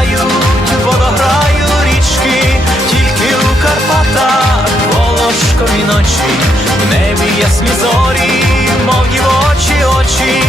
співають, водограю річки, тільки у Карпатах волошкові ночі, в небі ясні зорі, мов дівочі очі.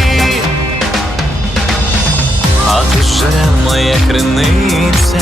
А тут же моя криниця,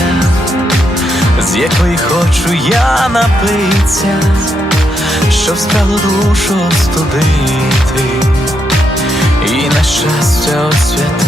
з якої хочу я напитися, щоб спралу душу остудити і на щастя освятити,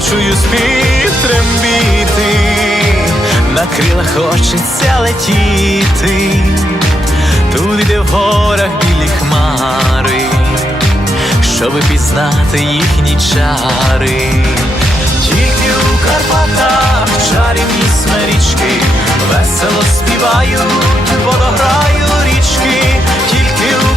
почую спів трембіти, на крилах хочеться летіти, туди, де в горах білі хмари, щоби пізнати їхні чари. Тільки у Карпатах чарівні смерічки весело співають,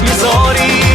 ясні зорі.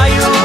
Bayou